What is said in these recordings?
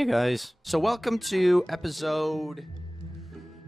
Hey guys. So welcome to episode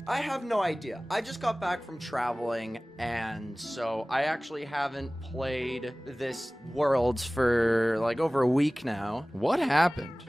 I have no idea. I just got back from traveling and so I actually haven't played this Worlds for like over a week now. What happened?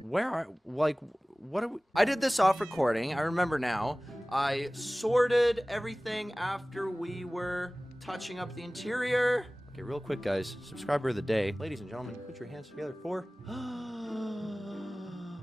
Where are like what are we I did this off recording. I remember now. I sorted everything after we were touching up the interior. Okay, real quick guys. Subscriber of the day. Ladies and gentlemen, put your hands together for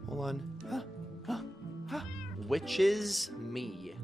Hold on. Which is me.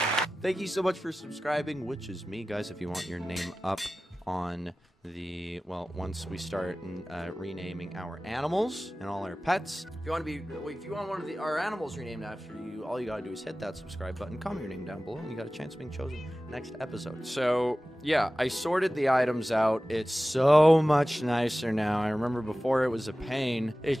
Thank you so much for subscribing, which is me, guys. If you want your name up on the well, once we start uh, renaming our animals and all our pets. If you want to be, if you want one of the our animals renamed after you, all you gotta do is hit that subscribe button, comment your name down below, and you got a chance of being chosen next episode. So yeah, I sorted the items out. It's so much nicer now. I remember before it was a pain. It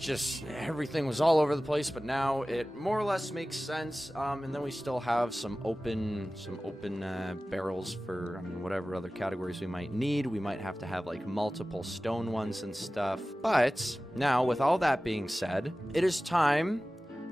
just everything was all over the place, but now it more or less makes sense. Um, and then we still have some open, some open uh, barrels for I mean whatever other categories we might need. We might have to have like multiple stone ones and stuff. But now, with all that being said, it is time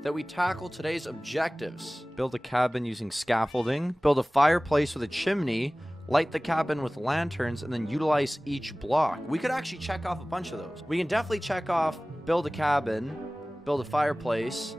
that we tackle today's objectives. Build a cabin using scaffolding, build a fireplace with a chimney, light the cabin with lanterns, and then utilize each block. We could actually check off a bunch of those. We can definitely check off build a cabin, build a fireplace,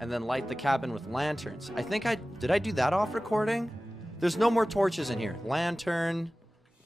and then light the cabin with lanterns. I think I, did I do that off recording? There's no more torches in here. Lantern,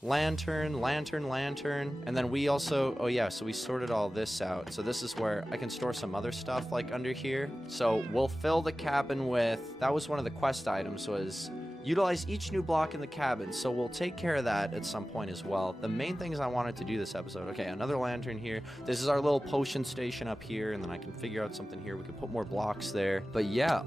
lantern, lantern, lantern. And then we also, oh yeah, so we sorted all this out. So this is where I can store some other stuff like under here. So we'll fill the cabin with, that was one of the quest items was utilize each new block in the cabin. So we'll take care of that at some point as well. The main things I wanted to do this episode, okay, another lantern here. This is our little potion station up here. And then I can figure out something here. We can put more blocks there. But yeah,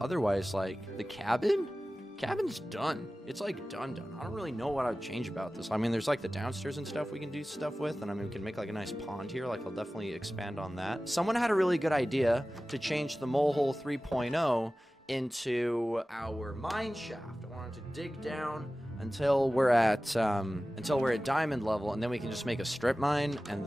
otherwise like the cabin, cabin's done. It's like done done. I don't really know what I would change about this. I mean, there's like the downstairs and stuff we can do stuff with, and I mean, we can make like a nice pond here. Like, I'll definitely expand on that. Someone had a really good idea to change the mole hole 3.0 into our mine shaft. I wanted to dig down until we're at um, until we're at diamond level, and then we can just make a strip mine, and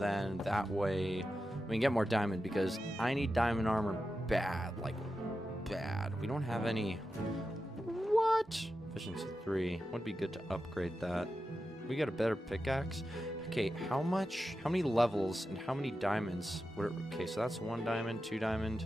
then that way we can get more diamond because I need diamond armor bad, like bad. We don't have any what? Efficiency 3. Would be good to upgrade that. We got a better pickaxe. Okay, how much, how many levels and how many diamonds? It, okay, so that's one diamond, two diamond,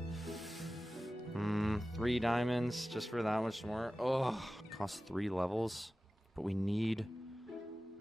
mm, three diamonds, just for that much more. Oh, costs three levels, but we need,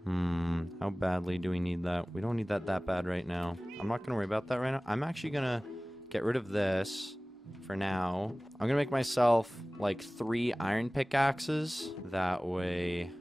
hmm, how badly do we need that? We don't need that that bad right now. I'm not to worry about that right now. I'm actually to get rid of this for now. I'm gonna make myself like three iron pickaxes. That way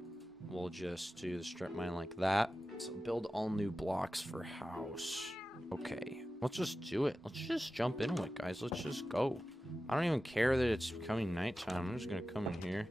we'll just do the strip mine like that. So build all new blocks for house. Okay, let's just do it. Let's just jump into it, guys. Let's just go. I don't even care that it's becoming nighttime. I'm just gonna come in here.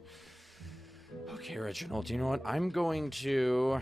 Okay, Reginald, you know what? I'm going to...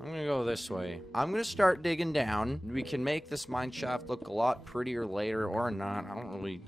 I'm gonna go this way. I'm gonna start digging down. We can make this mine shaft look a lot prettier later or not. I don't really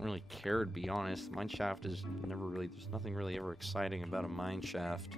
don't really care to be honest. Mine shaft is never really, there's nothing really ever exciting about a mine shaft.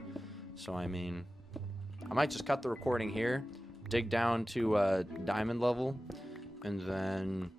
So I mean, I might just cut the recording here, dig down to uh, diamond level, and then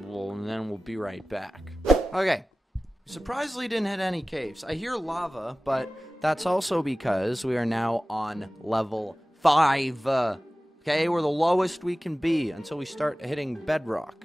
well, and then we'll be right back. Okay. Surprisingly didn't hit any caves. I hear lava, but that's also because we are now on level 5. Uh, okay, we're the lowest we can be until we start hitting bedrock.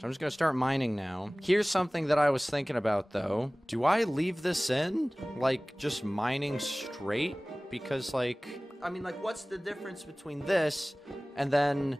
So I'm just gonna start mining now. Here's something that I was thinking about though. Do I leave this in? Like, just mining straight? Because like, I mean like, what's the difference between this and then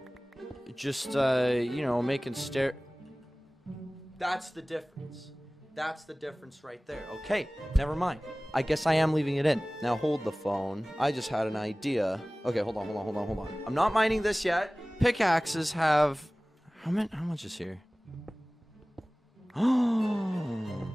just, uh, you know, making stair... That's the difference. That's the difference right there. Okay, never mind. I guess I am leaving it in. Now hold the phone. I just had an idea. Okay, hold on, hold on, hold on, hold on. I'm not mining this yet. Pickaxes have... How, many, how much is here? Oh.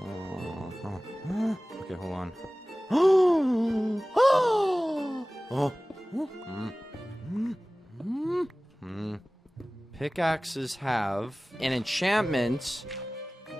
Okay, hold on. Oh. Oh. Pickaxes have an enchantment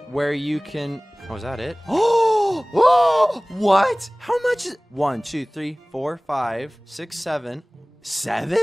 where you can. Oh, is that it? Oh! Oh! What? How much is. One, two, three, four, five, six, seven. Seven?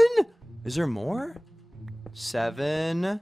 Is there more? seven.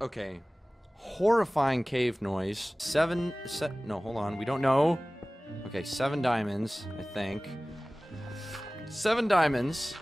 Okay. Horrifying cave noise. Seven, se no, hold on. We don't know. Okay, seven diamonds, I think. Seven diamonds.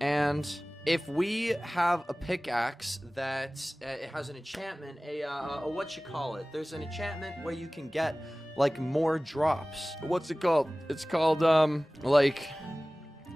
And if we have a pickaxe that uh, it has an enchantment, a, uh, a what you call it? There's an enchantment where you can get like more drops. What's it called? It's called um like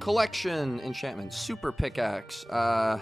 collection enchantment, super pickaxe. Uh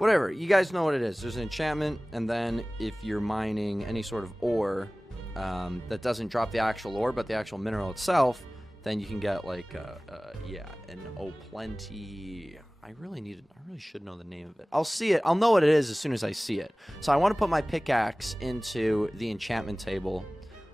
whatever. You guys know what it is. There's an enchantment and then if you're mining any sort of ore um, that doesn't drop the actual ore but the actual mineral itself, then you can get like uh, uh yeah, an oh plenty I really need it. I really should know the name of it. I'll see it. I'll know what it is as soon as I see it. So I want to put my pickaxe into the enchantment table.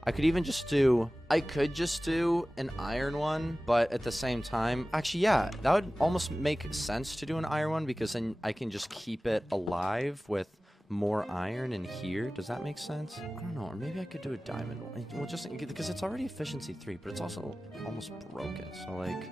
I could even just do, I could just do an iron one, but at the same time, actually, yeah, that would almost make sense to do an iron one because then I can just keep it alive with more iron in here. Does that make sense? I don't know. Or maybe I could do a diamond one. Well, just because it's already efficiency three, but it's also almost broken. So like,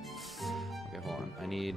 okay, hold on. I need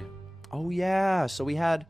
Oh yeah, so we had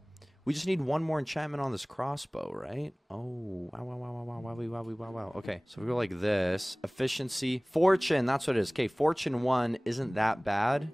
we just need one more enchantment on this crossbow, right? Oh, wow, wow, wow, wow, wow, wow, wow, wow, wow. Okay, so we go like this. Efficiency. Fortune, that's what it is. Okay, fortune one isn't that bad.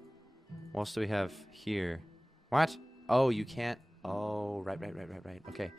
What else do we have here? What? Oh, you can't. Oh, right, right, right, right, right. Okay.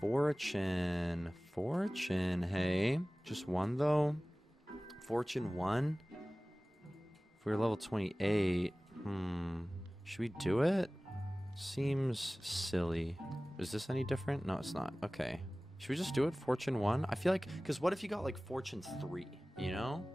Fortune. Fortune, hey. Just one, though. Fortune one? If we we're level 28, hmm. Should we do it? Seems silly. Is this any different? No, it's not. Okay. Should we just do it? Fortune 1? I feel like... Because what if you got, like, Fortune 3? You know?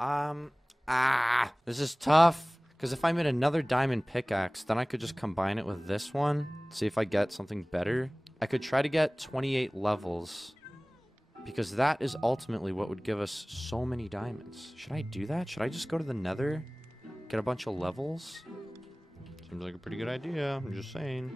Um... Ah! This is tough. Because if I made another diamond pickaxe, then I could just combine it with this one. See if I get something better. I could try to get 28 levels. Because that is ultimately what would give us so many diamonds. Should I do that? Should I just go to the nether? Get a bunch of levels? Seems like a pretty good idea. I'm just saying.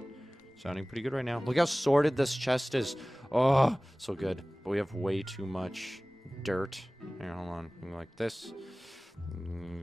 Sounding pretty good right now. Look how sorted this chest is. Oh, so good. But we have way too much dirt. Here, hold on. Like this.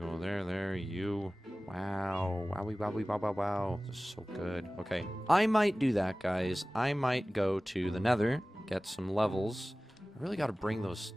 Go there, there, you. Wow. Wowie, wowie, wow, wow, wow. This is so good. Okay. I might do that, guys. I might go to the nether, get some levels. I really got to bring those...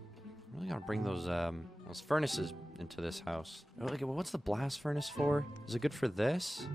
I really got to bring those, um, those furnaces into this house. Like, what's the blast furnace for? Is it good for this?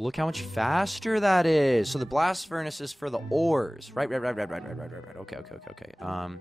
Look how much faster that is. So the blast furnace is for the ores. Right, right, right, right, right, right, right, right, right. Okay, okay, okay, okay. Um,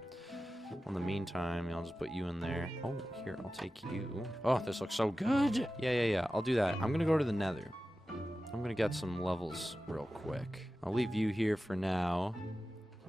in the meantime, I'll just put you in there. Oh, here, I'll take you. Oh, this looks so good. Yeah, yeah, yeah. I'll do that. I'm to go to the nether. I'm to get some levels real quick. I'll leave you here for now.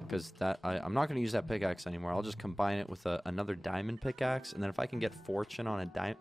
Because that I, am not going to use that pickaxe anymore. I'll just combine it with a, another diamond pickaxe. And then if I can get fortune on a diamond...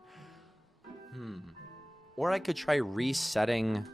Hmm. Or I could try resetting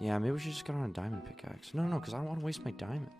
yeah, maybe we should just get on a diamond pickaxe. No, no, because I don't want to waste my diamond.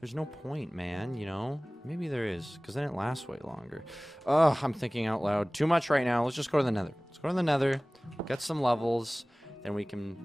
There's no point, man, you know? Maybe there is, because then it lasts way longer. Ugh, I'm thinking out loud. Too much right now. Let's just go to the nether. Let's go to the nether, get some levels, then we can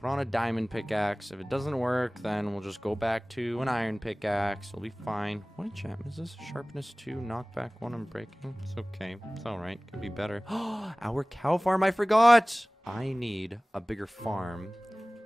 put on a diamond pickaxe. If it doesn't work, then we'll just go back to an iron pickaxe. It'll be fine. What enchantment is this? Sharpness 2, knockback 1, unbreaking. It's okay. It's alright. Could be better. Our cow farm, I forgot! I need a bigger farm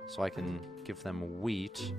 so I can give them wheat.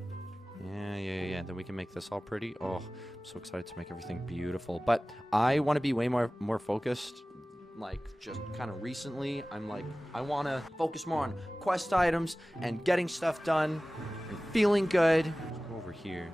Yeah, yeah, yeah. Then we can make this all pretty. Oh, I'm so excited to make everything beautiful. But I want to be way more more focused. Like just kind of recently, I'm like I want to focus more on quest items and getting stuff done and feeling good. Let's go over here.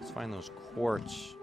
Let's find those quartz.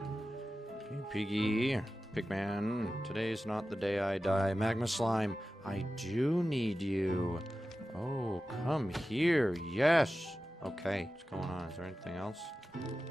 Hey, Piggy. Pigman, today's not the day I die. Magma Slime, I do need you. Oh, come here. Yes. Okay, what's going on? Is there anything else?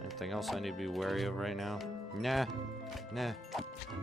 Anything else I need to be wary of right now? Nah. Nah.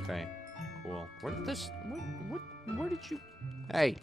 Okay. Cool. Where did this... What, what, where did you... Hey.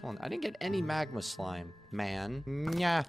Hold on. I didn't get any magma slime, man. Nah.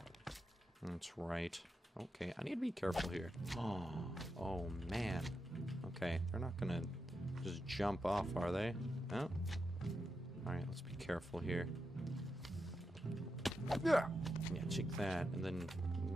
That's right. Okay, I need to be careful here. Oh, oh man. Okay, they're not gonna just jump off, are they? Oh. Alright, let's be careful here. Yeah. Yeah, check that. And then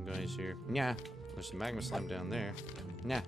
guys here. Yeah. There's some magma slime down there. Nah.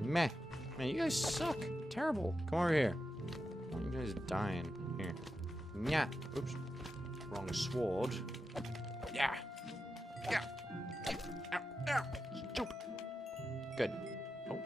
Meh. Man, you guys suck. Terrible. Come over here. You guys dying. Here. Yeah. Oops. Wrong sword. Yeah. Yeah. Good. Oh,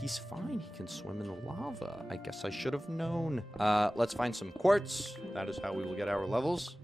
he's fine. He can swim in the lava. I guess I should have known. Uh, let's find some quartz. That is how we will get our levels.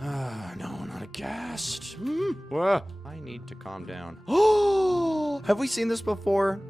Ah, no, not a ghast. Mm. I need to calm down. Oh, have we seen this before?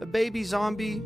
A baby zombie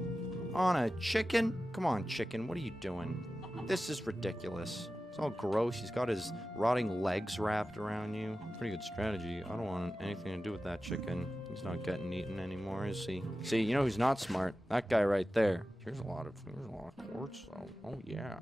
on a chicken? Come on, chicken. What are you doing? This is ridiculous. It's all gross. He's got his rotting legs wrapped around you. Pretty good strategy. I don't want anything to do with that chicken. He's not getting eaten anymore, is he? See, you know who's not smart? That guy right there. Here's a lot of, here's a lot of quartz. Oh, oh yeah.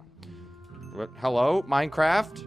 What? Hello, Minecraft?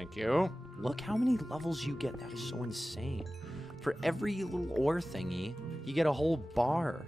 Thank you. Look how many levels you get. That is so insane. For every little ore thingy, you get a whole bar.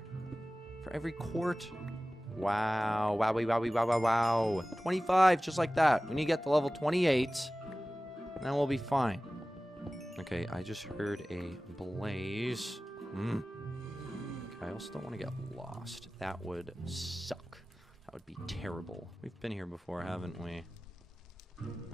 For every quart, Wow, wowie, wowie, wow, wow, wow. 25, just like that. Need to get to level 28, then we'll be fine. Okay, I just heard a blaze. Hmm. Okay, I also don't want to get lost. That would suck. That would be terrible. We've been here before, haven't we?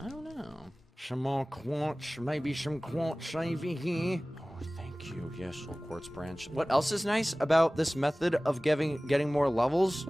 I don't know. Some more quartz, maybe some quartz over here. Oh, thank you. Yes, little quartz branch. What else is nice about this method of getting getting more levels?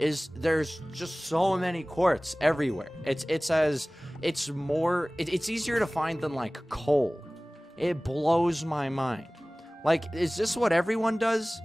is there's just so many quartz everywhere. It's it's as it's more it, it's easier to find than like coal. It blows my mind. Like, is this what everyone does,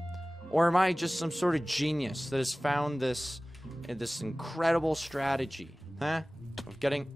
or am I just some sort of genius that has found this this incredible strategy, huh? Of getting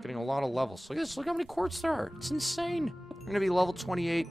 getting a lot of levels. Look at this. Look how many quartz there are. It's insane. I'm gonna be level 28,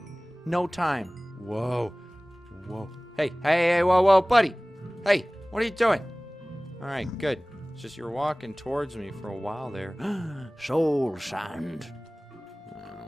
no time. Whoa, whoa. Hey, hey, hey, whoa, whoa, buddy. Hey, what are you doing? All right, good. It's just you're walking towards me for a while there. Soul sand.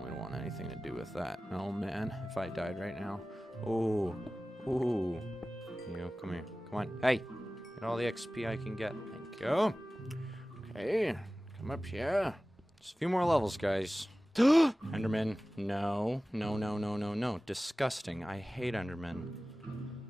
we don't want anything to do with that. Oh man, if I died right now. Oh, ooh. You come here. Come on. Hey, get all the XP I can get. Thank you. Okay, come up here. Just a few more levels, guys. Enderman. No, no, no, no, no, no. Disgusting. I hate Enderman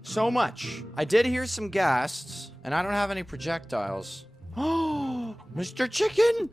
so much. I did hear some ghasts, and I don't have any projectiles. Oh, Mr. Chicken!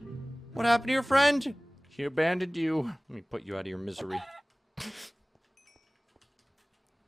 What happened to your friend? He abandoned you. Let me put you out of your misery.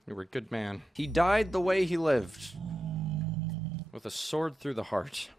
you were a good man. He died the way he lived. With a sword through the heart.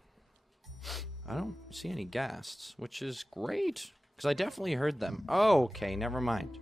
I don't see any ghasts, which is great. Because I definitely heard them. Oh, okay, never mind.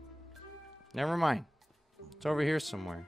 Never mind. It's over here somewhere.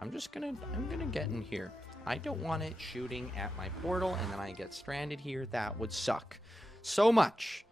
I'm just gonna, I'm gonna get in here. I don't want it shooting at my portal and then I get stranded here. That would suck so much.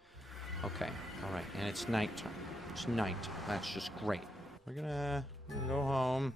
Okay, all right, and it's nighttime. It's night. That's just great. We're gonna go home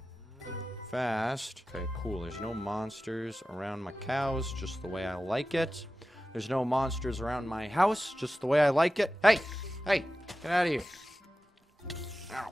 fast. Okay, cool. There's no monsters around my cows, just the way I like it. There's no monsters around my house, just the way I like it. Hey, hey, get out of here. Ow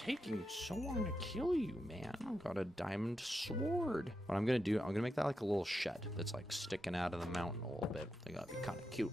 taking so long to kill you, man? I've got a diamond sword. What I'm gonna do, I'm gonna make that like a little shed that's like sticking out of the mountain a little bit. I that'd be kind of cute.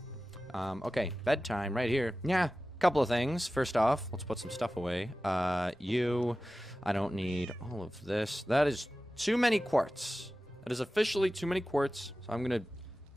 Um, okay, bedtime right here. Yeah, couple of things. First off, let's put some stuff away. Uh, you, I don't need all of this. That is too many quartz. That is officially too many quartz. So I'm gonna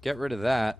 get rid of that.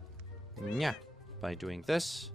Yeah, by doing this.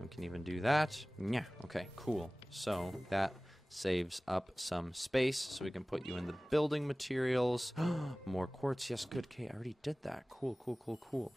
We can even do that. Yeah, okay, cool. So that saves up some space so we can put you in the building materials. More quartz. Yes, good. Okay, I already did that. Cool, cool, cool, cool.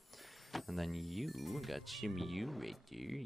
And then you got some you right there.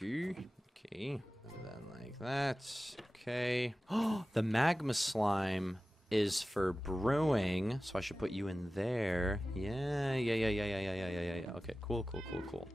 Okay, and then like that. Okay. Oh, the magma slime is for brewing, so I should put you in there. Yeah, yeah, yeah, yeah, yeah, yeah, yeah, yeah, yeah. Okay, cool, cool, cool, cool.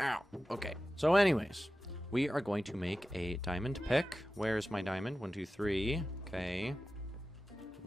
Ow. Okay. So, anyways, we are going to make a diamond pick. Where's my diamond? One, two, three. Okay.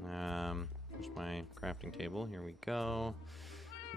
Um, here's my crafting table. Here we go.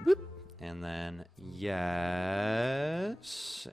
Boop. And then, yes.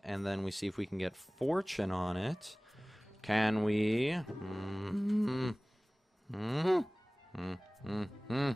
And then we see if we can get fortune on it. Can we? Mm -hmm. Mm -hmm. Mm -hmm.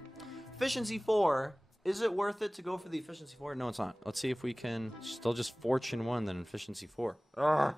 Efficiency 4 is it worth it to go for the efficiency 4? No, it's not. Let's see if we can still just fortune 1 then efficiency 4. Ugh.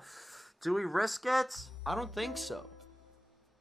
Do we risk it? I don't think so.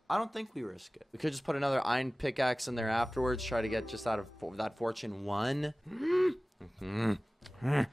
I don't think we risk it. We could just put another iron pickaxe in there afterwards, try to get just out of that fortune 1. Mm -hmm. I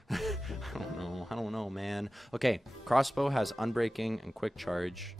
don't know. I don't know, man. Okay, crossbow has unbreaking and quick charge.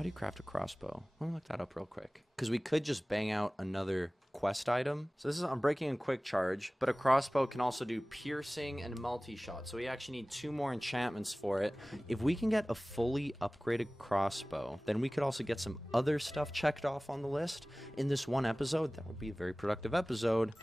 How do you craft a crossbow? Let me look that up real quick. Because we could just bang out another quest item. So this is unbreaking a quick charge, but a crossbow can also do piercing and multi-shot. So we actually need two more enchantments for it. If we can get a fully upgraded crossbow, then we could also get some other stuff checked off on the list in this one episode. That would be a very productive episode.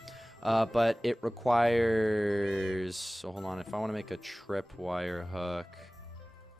Uh, but it requires. So hold on. If I want to make a tripwire hook,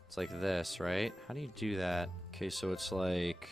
it's like this, right? How do you do that? Okay, so it's like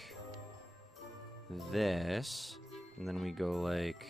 this, and then we go like.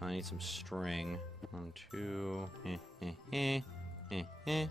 I need some string. One, two. Eh, eh,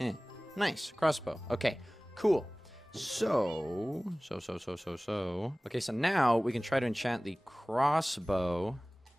eh. Nice crossbow. Okay, cool. So, so, so, so, so, so. Okay, so now we can try to enchant the crossbow.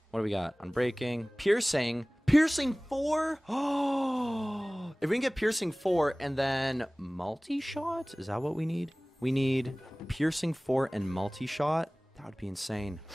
What do we got? Unbreaking, piercing, piercing four. Oh, if we can get piercing four and then multi shot, is that what we need? We need piercing four and multi shot. That would be insane.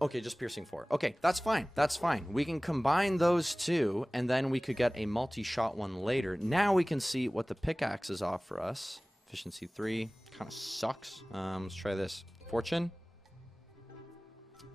Okay, just piercing four. Okay, that's fine. That's fine. We can combine those two, and then we could get a multi-shot one later. Now we can see what the pickaxes offer us. Efficiency three kind of sucks. Um, let's try this. Fortune.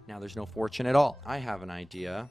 Now there's no fortune at all. I have an idea.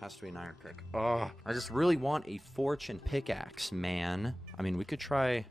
Has to be an iron pick. Ugh. I just really want a fortune pickaxe, man. I mean, we could try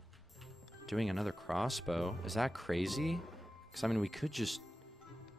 doing another crossbow. Is that crazy? Because, I mean, we could just...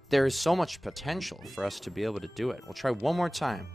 There is so much potential for us to be able to do it. We'll try one more time.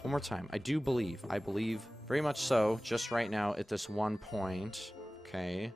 One more time. I do believe. I believe very much so, just right now at this one point. Okay.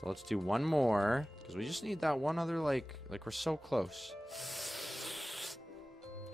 So let's do one more. Because we just need that one other, like... Like, we're so close.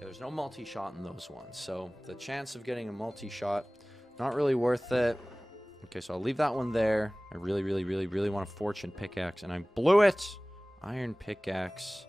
There's no multi-shot in those ones, so the chance of getting a multi-shot, not really worth it. Okay, so I'll leave that one there. I really, really, really, really want a fortune pickaxe, and I blew it! Iron pickaxe.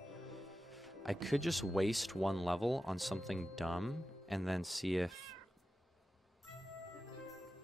I could just waste one level on something dumb, and then see if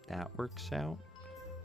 that works out.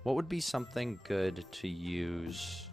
What would be something good to use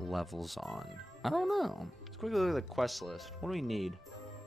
levels on? I don't know. Let's quickly look at the quest list. What do we need?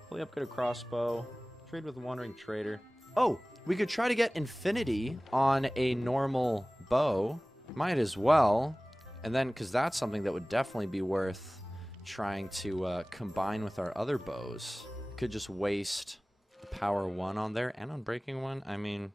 Fully upgraded crossbow. Trade with a wandering trader. Oh, we could try to get infinity on a normal bow. Might as well. And then, because that's something that would definitely be worth trying to uh, combine with our other bows. Could just waste the power one on there and unbreaking one. I mean,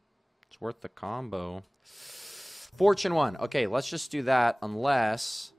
it's worth the combo. Fortune one. Okay, let's just do that unless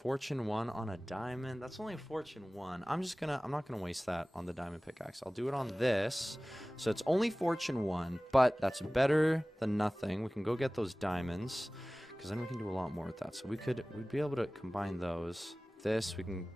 Fortune one on a diamond. That's only a fortune one. I'm just gonna, I'm not gonna waste that on the diamond pickaxe. I'll do it on this. So it's only fortune one, but that's better than nothing. We can go get those diamonds because then we can do a lot more with that. So we could, we'd be able to combine those. This we can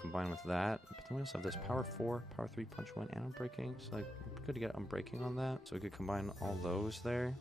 combine with that. But then we also have this power four, power three, punch one, and unbreaking. So like, good to get unbreaking on that. So we could combine all those there.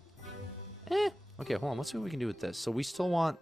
Eh. Okay, hold on. Let's see what we can do with this. So we still want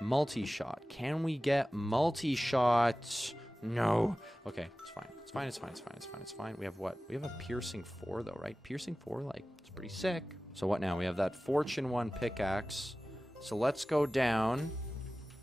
multi-shot. Can we get multi-shot? No. Okay, it's fine. It's fine, it's fine, it's fine, it's fine, it's fine. We have what? We have a piercing four though, right? Piercing four, like, it's pretty sick. So what now? We have that fortune one pickaxe. So let's go down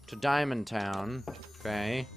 to Diamond Town. Okay.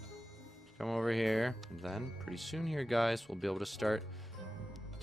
Come over here. And then pretty soon here, guys, we'll be able to start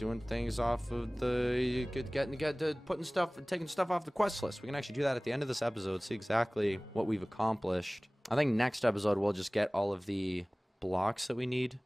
doing things off of the getting to get to putting stuff taking stuff off the quest list. We can actually do that at the end of this episode, see exactly what we've accomplished. I think next episode we'll just get all of the blocks that we need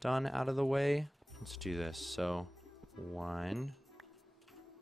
done out of the way. Let's do this. So one.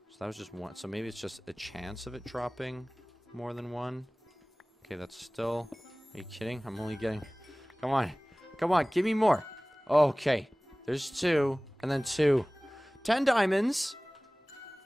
So that was just one. So maybe it's just a chance of it dropping more than one. Okay, that's still. Are you kidding? I'm only getting. Come on. Come on, give me more. Okay. There's two, and then two. 10 diamonds.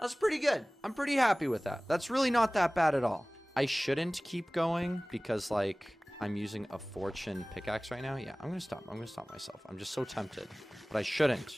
That's pretty good. I'm pretty happy with that. That's really not that bad at all. I shouldn't keep going because, like, I'm using a fortune pickaxe right now. Yeah, I'm going to stop. I'm going to stop myself. I'm just so tempted. But I shouldn't.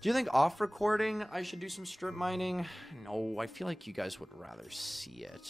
Do you think off recording I should do some strip mining? No, I feel like you guys would rather see it.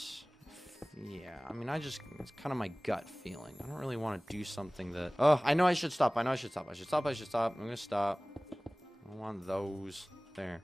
Yeah, I mean, I just, it's kind of my gut feeling. I don't really want to do something that, oh, I know I should stop. I know I should stop. I should stop. I should stop. I'm going to stop. I want those. There.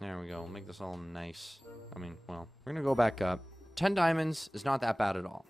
There we go. Make this all nice. I mean, well, we're going to go back up. 10 diamonds is not that bad at all.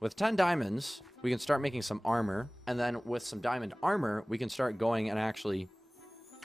With 10 diamonds, we can start making some armor. And then with some diamond armor, we can start going and actually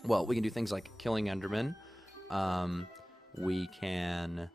well, we can do things like killing Enderman. Um, we can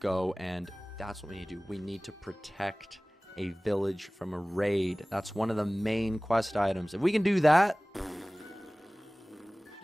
go and that's what we need to do. We need to protect a village from a raid. That's one of the main quest items. If we can do that,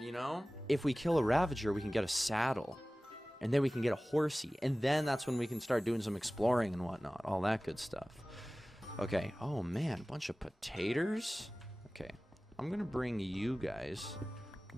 you know, if we kill a Ravager, we can get a saddle. And then we can get a horsey. And then that's when we can start doing some exploring and whatnot. All that good stuff. Okay. Oh, man. Bunch of potatoes. Okay. I'm going to bring you guys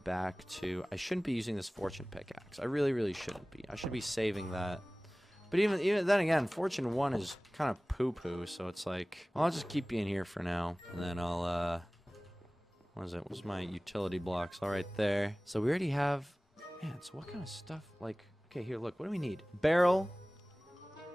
back to... I shouldn't be using this fortune pickaxe. I really, really shouldn't be. I should be saving that. But even even then again, fortune 1 is kind of poo-poo. So it's like, I'll just keep you in here for now. And then I'll... uh what is it? What's my utility blocks? All right there. So we already have... Man, so what kind of stuff? Like, okay, here, look. What do we need? Barrel.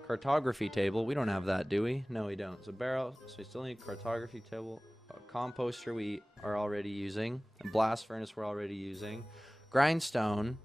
Cartography table. We don't have that, do we? No, we don't. So barrel. So we still need cartography table. A composter we are already using. A blast furnace we're already using. Grindstone.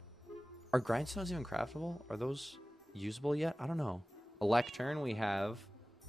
Are grindstones even craftable? Are those usable yet? I don't know. A lectern we have.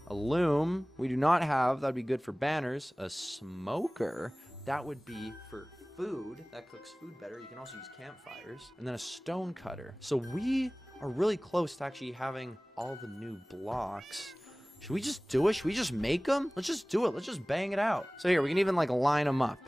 A loom we do not have. That'd be good for banners. A smoker. That would be for food. That cooks food better. You can also use campfires. And then a stone cutter. So we are really close to actually having all the new blocks. Should we just do it? Should we just make them? Let's just do it. Let's just bang it out. So here, we can even like line them up.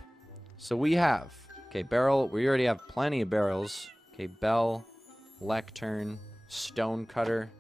So we have, okay, barrel. We already have plenty of barrels. Okay, bell, lectern, stone cutter,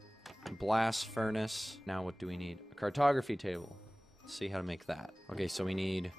blast furnace. Now what do we need? A cartography table. Let's see how to make that. Okay, so we need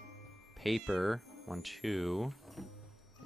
paper. One, two.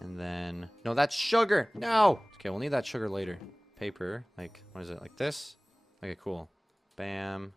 And then... No, that's sugar! No! Okay, we'll need that sugar later. Paper. Like, what is it? Like this? Okay, cool. Bam.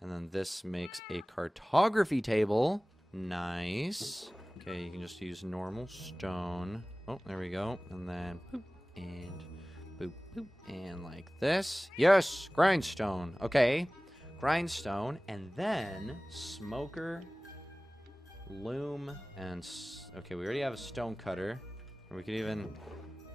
And then this makes a cartography table. Nice. Okay, you can just use normal stone. Oh, there we go. And then boop, and boop, boop, and like this. Yes, grindstone. Okay, grindstone. And then smoker loom and okay we already have a stone cutter. Or we could even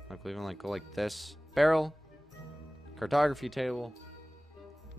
like we even like go like this. Barrel cartography table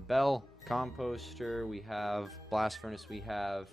bell composter we have blast furnace we have.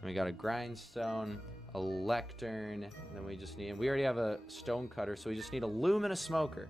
And we got a grindstone a lectern then we just need we already have a stone cutter so we just need a loom and a smoker.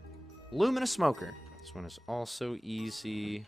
Loom and a smoker. This one is also easy.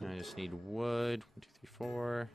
And I just need wood. One two three four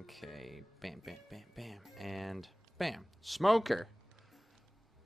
Okay, bam, bam, bam, bam, and bam. Smoker.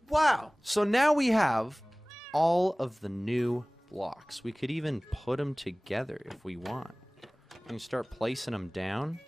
Wow. So now we have all of the new blocks. We could even put them together if we want. We can start placing them down.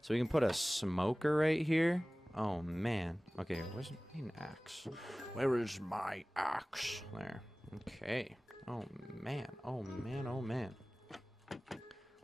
So we can put a smoker right here. Oh, man. Okay, where's my axe? Where is my axe? There. Okay. Oh, man. Oh, man. Oh, man.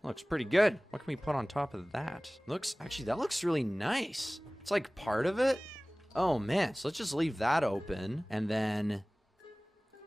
Looks pretty good. What can we put on top of that? Looks, actually, that looks really nice. It's like part of it. Oh, man. So let's just leave that open. And then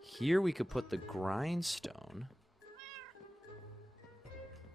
here we could put the grindstone.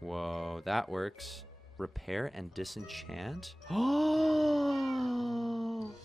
Whoa, that works. Repair and disenchant. Oh,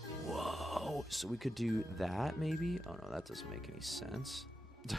whoa. So we could do that maybe? Oh, no, that doesn't make any sense.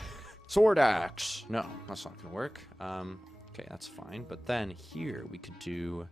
Sword axe. No, that's not to work. Um, Okay, that's fine. But then here we could do...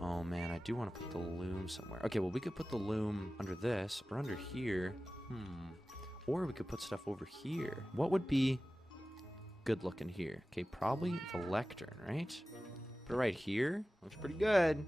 Oh man, I do want to put the loom somewhere. Okay, well we could put the loom under this or under here. Hmm. Or we could put stuff over here. What would be good looking here? Okay, probably the lectern, right? Put it right here. Looks pretty good.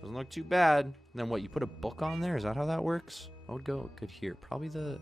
Doesn't look too bad. And then what, you put a book on there? Is that how that works? I would go good here. Probably the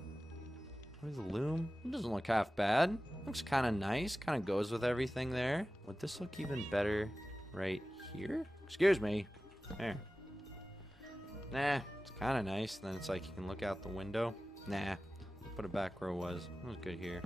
Where's the loom? It doesn't look half bad. Looks kind of nice. Kind of goes with everything there. Would this look even better right here? Excuse me. There. Nah, it's kind of nice. Then it's like you can look out the window. Nah, put it back where it was. It was good here.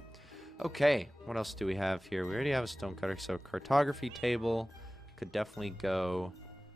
Okay, what else do we have here? We already have a stone cutter, so cartography table could definitely go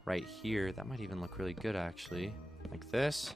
right here. That might even look really good, actually. Like this.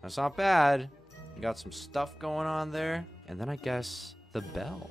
That's not bad. You got some stuff going on there. And then I guess the bell,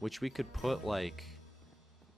which we could put like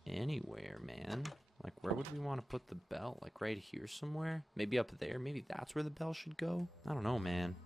anywhere, man. Like, where would we want to put the bell? Like, right here somewhere? Maybe up there? Maybe that's where the bell should go? I don't know, man.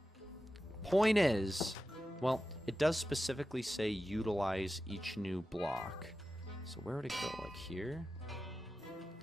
Point is, well, it does specifically say utilize each new block. So where would it go? Like here?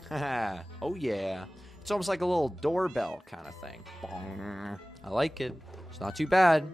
Haha. oh, yeah. It's almost like a little doorbell kind of thing. Bong. I like it. It's not too bad.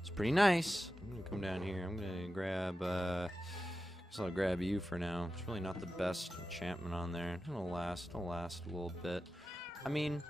It's pretty nice. I'm gonna come down here. I'm gonna grab. Uh, guess I'll grab you for now. It's really not the best enchantment on there. It'll last. It'll last a little bit. I mean,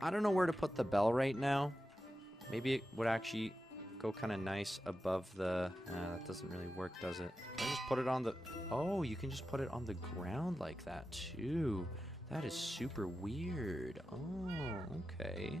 I don't know where to put the bell right now. Maybe it would actually go kind of nice above the... Uh, that doesn't really work, does it? Can I just put it on the... Oh, you can just put it on the ground like that, too. That is super weird. Oh, okay.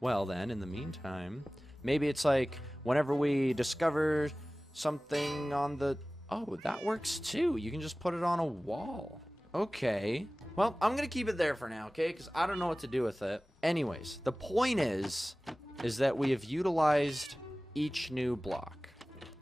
Well, then, in the meantime, maybe it's like whenever we discover something on the... Oh, that works, too. You can just put it on a wall. Okay. Well, I'm going to keep it there for now, okay? Because I don't know what to do with it. Anyways, the point is, is that we have utilized each new block.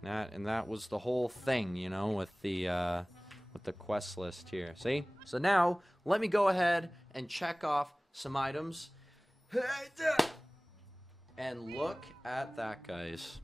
That and that was the whole thing, you know, with the uh, with the quest list here. See? So now let me go ahead and check off some items. And look at that, guys.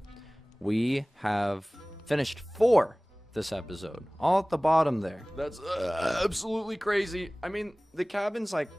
We have finished four this episode. All at the bottom there. That's uh, absolutely crazy. I mean, the cabin's like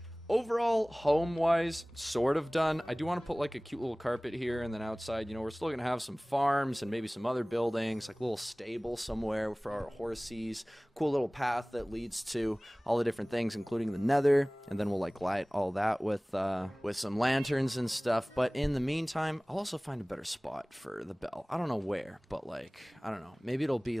overall home wise sort of done. I do want to put like a cute little carpet here and then outside you know we're still gonna have some farms and maybe some other buildings like a little stable somewhere for our horses. Cool little path that leads to all the different things including the nether and then we'll like light all that with uh with some lanterns and stuff. But in the meantime i'll also find a better spot for the bell. I don't know where but like i don't know. Maybe it'll be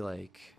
like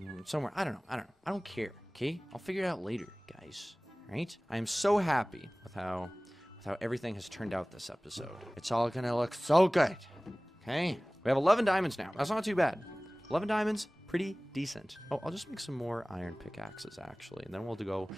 mm, somewhere. I don't know. I don't know. I don't care. Okay? I'll figure it out later guys right? I am so happy with how with how everything has turned out this episode. It's all gonna look so good. Okay? We have 11 diamonds now. That's not too bad. 11 diamonds, pretty decent. Oh, I'll just make some more iron pickaxes, actually. And then we'll go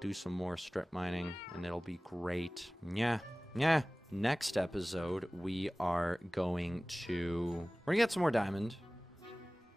do some more strip mining, and it'll be great. Yeah, yeah. Next episode, we are going to... We're gonna get some more diamond.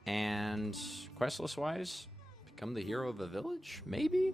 And questless-wise, become the hero of a village? Maybe?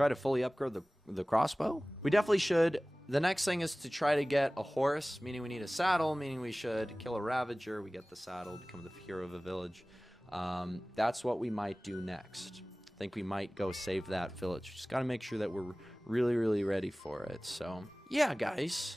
Try to fully upgrade the, the crossbow. We definitely should. The next thing is to try to get a horse, meaning we need a saddle, meaning we should kill a ravager. We get the saddle, become the hero of a village. Um, that's what we might do next. I think we might go save that village. Just got to make sure that we're really, really ready for it. So, yeah, guys.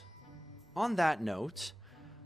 On that note,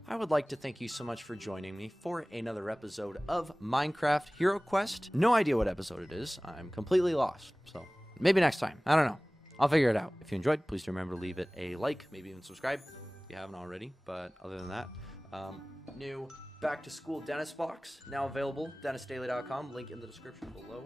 I would like to thank you so much for joining me for another episode of Minecraft Hero Quest. No idea what episode it is. I'm completely lost. So, Maybe next time. I don't know. I'll figure it out. If you enjoyed, please remember to leave it a like, maybe even subscribe if you haven't already. But other than that, um, new back to school Denis box now available. Denisdaily.com. Link in the description below.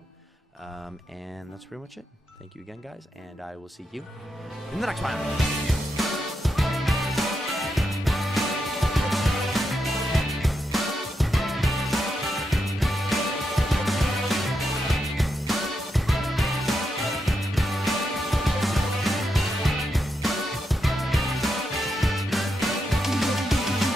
Um, and that's pretty much it. Thank you again, guys, and I will see you in the next one.